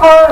เออ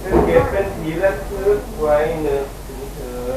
เป็นเก็บเป็นผีและทึกไว้เนื้อถึงเธอ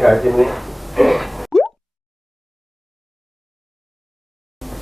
อยากจิมนี้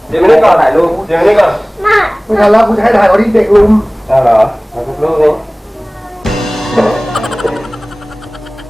เดี๋ยวไม่ได้ก่อนถ่ายรูปเดี๋ยวนี้ก่อนมาไม่ทันแล้วกูจะให้ถ่ายเอาที่เด็กลุมอ้าวเหรอถ่ายรูปนี้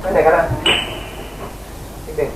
ไปไหนกันนะเด็ก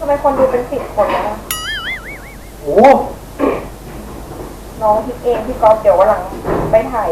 ทำไมคนดูเป็นสิบคนแล้วนะโอ้โห น้องคิดเองพี่ก๊อฟเดี๋ยววันหลังไปถ่าย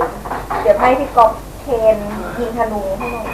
เดี๋ยวให้พี่ก๊อฟเทรนยิงธนูให้หน่อย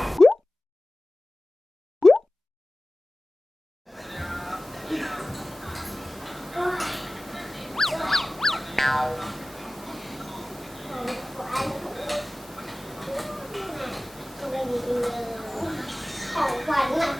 ของขวัญน่ะ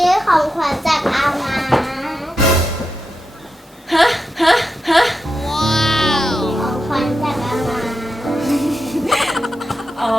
ื้อของขวัญจากอามาฮะฮะฮะว้าวของขวัญจากอามาอ๋อ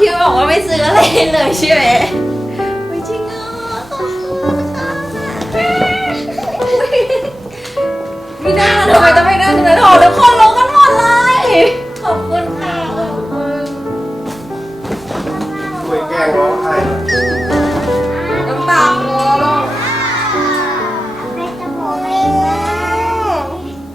ที่บอกว่าไม่ซื้ออะไรเลยใช่ไหม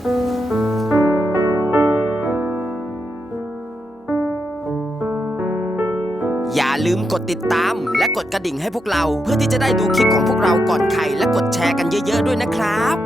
อย่าลืมกดติดตาม และกดกระดิ่งให้พวกเรา เพื่อที่จะได้ดูคลิปของพวกเราก่อนใครและกดแชร์กันเยอะ ๆ ด้วยนะครับ